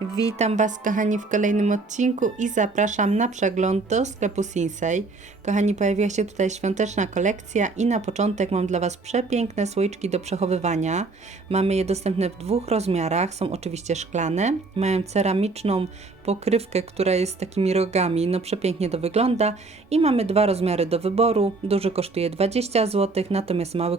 Witam Was, kochani, w kolejnym odcinku i zapraszam na przegląd do sklepu Sinsei. Kochani, pojawiła się tutaj świąteczna kolekcja i na początek mam dla Was przepiękne słoiczki do przechowywania. Mamy je dostępne w dwóch rozmiarach, są oczywiście szklane, mają ceramiczną pokrywkę, która jest takimi rogami, no przepięknie to wygląda i mamy dwa rozmiary do wyboru. Duży kosztuje 20 zł, natomiast mały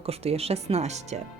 kosztuje 16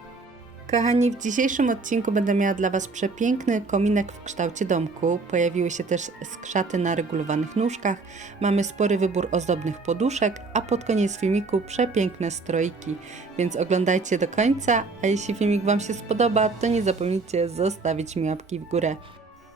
Kochani, w dzisiejszym odcinku będę miała dla Was przepiękny kominek w kształcie domku. Pojawiły się też skrzaty na regulowanych nóżkach. Mamy spory wybór ozdobnych poduszek, a pod koniec filmiku przepiękne strojki. Więc oglądajcie do końca, a jeśli filmik Wam się spodoba, to nie zapomnijcie zostawić mi łapki w górę.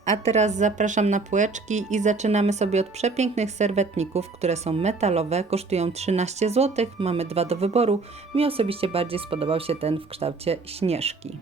A teraz zapraszam na półeczki i zaczynamy sobie od przepięknych serwetników, które są metalowe, kosztują 13 zł, mamy dwa do wyboru. Mi osobiście bardziej spodobał się ten w kształcie śnieżki.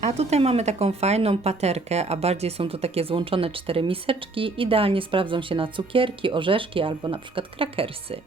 A tutaj mamy taką fajną paterkę, a bardziej są to takie złączone cztery miseczki. Idealnie sprawdzą się na cukierki, orzeszki albo na przykład krakersy.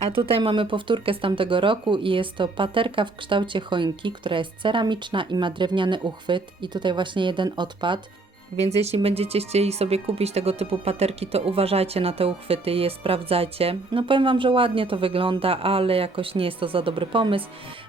A tutaj mamy powtórkę z tamtego roku i jest to paterka w kształcie choinki, która jest ceramiczna i ma drewniany uchwyt i tutaj właśnie jeden odpad. Więc jeśli będziecie chcieli sobie kupić tego typu paterki, to uważajcie na te uchwyty i je sprawdzajcie. No powiem Wam, że ładnie to wygląda, ale jakoś nie jest to za dobry pomysł.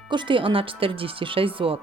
Kosztuje ona 46 zł.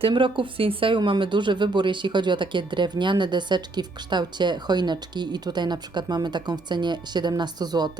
Tym roku w Sinseju mamy duży wybór, jeśli chodzi o takie drewniane deseczki w kształcie choineczki i tutaj na przykład mamy taką w cenie 17 zł.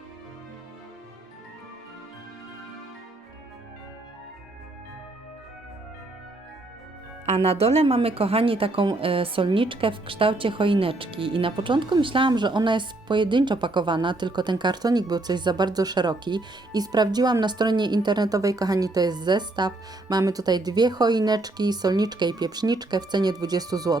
A na dole mamy, kochani, taką e, solniczkę w kształcie choineczki. I na początku myślałam, że ona jest pojedynczo pakowana, tylko ten kartonik był coś za bardzo szeroki. I sprawdziłam na stronie internetowej, kochani, to jest zestaw. Mamy tutaj dwie choineczki, solniczkę i pieprzniczkę w cenie 20 zł,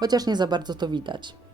chociaż nie za bardzo to widać.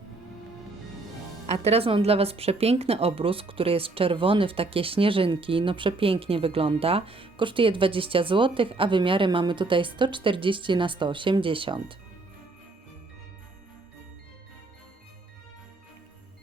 A teraz mam dla Was przepiękny obrus, który jest czerwony w takie śnieżynki. No przepięknie wygląda. Kosztuje 20 zł, a wymiary mamy tutaj 140 na 180.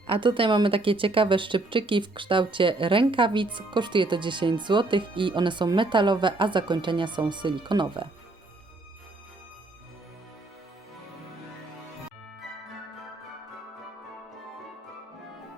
A tutaj mamy takie ciekawe szczypczyki w kształcie rękawic. Kosztuje to 10 zł i one są metalowe, a zakończenia są silikonowe.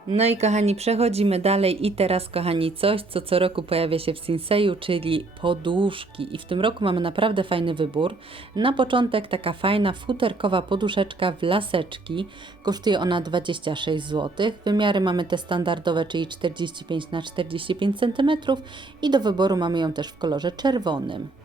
No i kochani, przechodzimy dalej i teraz kochani coś, co co roku pojawia się w Sinseju, czyli poduszki. I w tym roku mamy naprawdę fajny wybór. Na początek taka fajna futerkowa poduszeczka w laseczki. Kosztuje ona 26 zł. Wymiary mamy te standardowe, czyli 45 na 45 cm i do wyboru mamy ją też w kolorze czerwonym.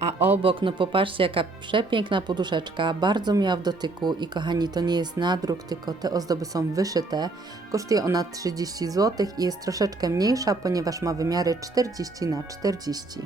A obok, no popatrzcie, jaka przepiękna poduszeczka, bardzo miła w dotyku i kochani, to nie jest nadruk, tylko te ozdoby są wyszyte. Kosztuje ona 30 zł i jest troszeczkę mniejsza, ponieważ ma wymiary 40 na 40.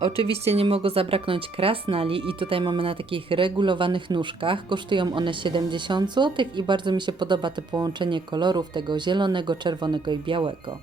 Oczywiście nie mogło zabraknąć krasnali i tutaj mamy na takich regulowanych nóżkach. Kosztują one 70 zł i bardzo mi się podoba to połączenie kolorów tego zielonego, czerwonego i białego.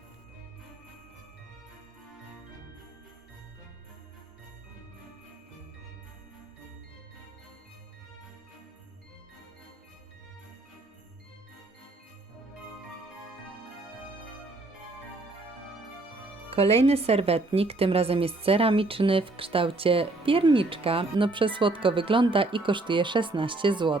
Kolejny serwetnik, tym razem jest ceramiczny w kształcie pierniczka. No przesłodko wygląda i kosztuje 16 zł.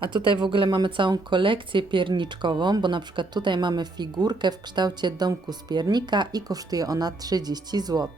A tutaj w ogóle mamy całą kolekcję pierniczkową, bo na przykład tutaj mamy figurkę w kształcie domku z piernika i kosztuje ona 30 zł.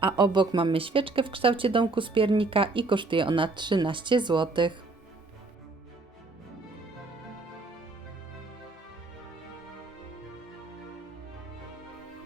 A obok mamy świeczkę w kształcie domku z piernika i kosztuje ona 13 zł.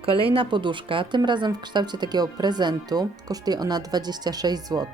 Kolejna poduszka, tym razem w kształcie takiego prezentu, kosztuje ona 26 zł.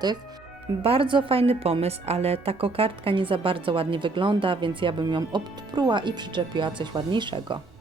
Bardzo fajny pomysł, ale ta kokardka nie za bardzo ładnie wygląda, więc ja bym ją odpruła i przyczepiła coś ładniejszego.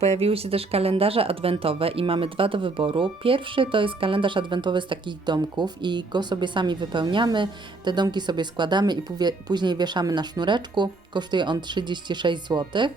Pojawiły się też kalendarze adwentowe i mamy dwa do wyboru. Pierwszy to jest kalendarz adwentowy z takich domków i go sobie sami wypełniamy. Te domki sobie składamy i później wieszamy na sznureczku. Kosztuje on 36 zł.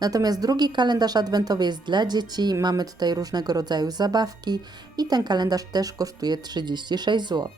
Natomiast drugi kalendarz adwentowy jest dla dzieci. Mamy tutaj różnego rodzaju zabawki i ten kalendarz też kosztuje 36 zł.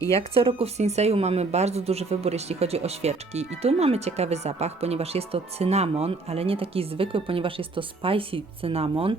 Jak co roku w Sinseju mamy bardzo duży wybór, jeśli chodzi o świeczki. I tu mamy ciekawy zapach, ponieważ jest to cynamon, ale nie taki zwykły, ponieważ jest to spicy cynamon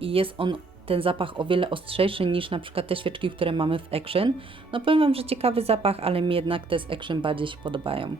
i jest on ten zapach o wiele ostrzejszy niż na przykład te świeczki, które mamy w Action. No powiem Wam, że ciekawy zapach, ale mi jednak te z Action bardziej się podobają.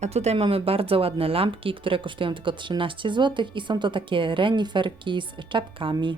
A tutaj mamy bardzo ładne lampki, które kosztują tylko 13 zł i są to takie reniferki z czapkami.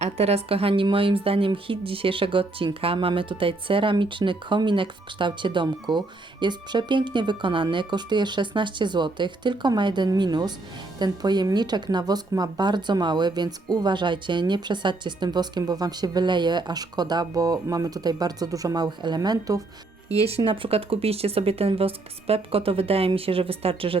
A teraz, kochani, moim zdaniem hit dzisiejszego odcinka. Mamy tutaj ceramiczny kominek w kształcie domku. Jest przepięknie wykonany, kosztuje 16 zł, tylko ma jeden minus. Ten pojemniczek na wosk ma bardzo mały, więc uważajcie, nie przesadźcie z tym woskiem, bo Wam się wyleje, a szkoda, bo mamy tutaj bardzo dużo małych elementów. Jeśli na przykład kupiliście sobie ten wosk z Pepko, to wydaje mi się, że wystarczy, że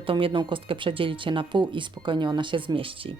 tą jedną kostkę przedzielicie na pół i spokojnie ona się zmieści.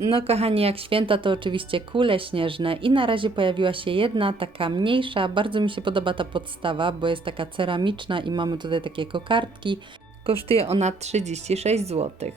No kochani, jak święta to oczywiście kule śnieżne i na razie pojawiła się jedna taka mniejsza. Bardzo mi się podoba ta podstawa, bo jest taka ceramiczna i mamy tutaj takie kokardki. Kosztuje ona 36 zł.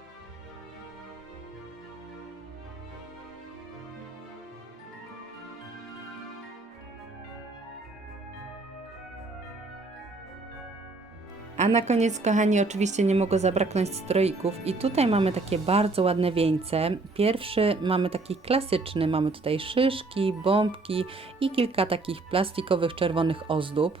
A na koniec, kochani, oczywiście nie mogło zabraknąć stroików. I tutaj mamy takie bardzo ładne wieńce. Pierwszy mamy taki klasyczny, mamy tutaj szyszki, bombki i kilka takich plastikowych czerwonych ozdób.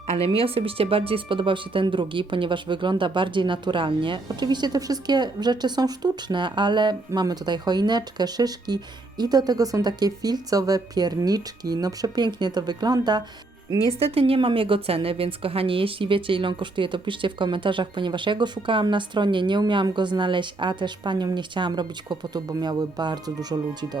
Ale mi osobiście bardziej spodobał się ten drugi, ponieważ wygląda bardziej naturalnie. Oczywiście te wszystkie rzeczy są sztuczne, ale mamy tutaj choineczkę, szyszki i do tego są takie filcowe pierniczki. No przepięknie to wygląda. Niestety nie mam jego ceny, więc kochani, jeśli wiecie ile on kosztuje, to piszcie w komentarzach, ponieważ ja go szukałam na stronie, nie umiałam go znaleźć, a też paniom nie chciałam robić kłopotu, bo miały bardzo dużo ludzi do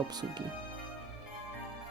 obsługi.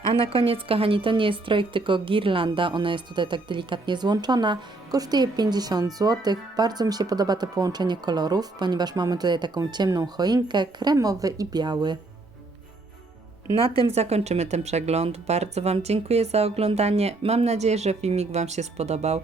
A na koniec, kochani, to nie jest strojk, tylko girlanda. Ona jest tutaj tak delikatnie złączona. Kosztuje 50 zł. Bardzo mi się podoba to połączenie kolorów, ponieważ mamy tutaj taką ciemną choinkę, kremowy i biały. Na tym zakończymy ten przegląd. Bardzo Wam dziękuję za oglądanie. Mam nadzieję, że filmik Wam się spodobał.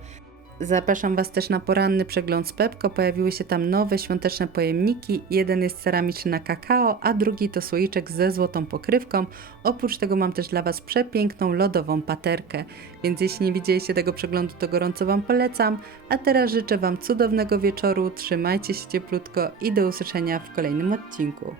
Zapraszam Was też na poranny przegląd z Pepko. Pojawiły się tam nowe świąteczne pojemniki. Jeden jest ceramiczny na kakao, a drugi to słoiczek ze złotą pokrywką. Oprócz tego mam też dla Was przepiękną lodową paterkę. Więc jeśli nie widzieliście tego przeglądu, to gorąco Wam polecam. A teraz życzę Wam cudownego wieczoru. Trzymajcie się cieplutko i do usłyszenia w kolejnym odcinku.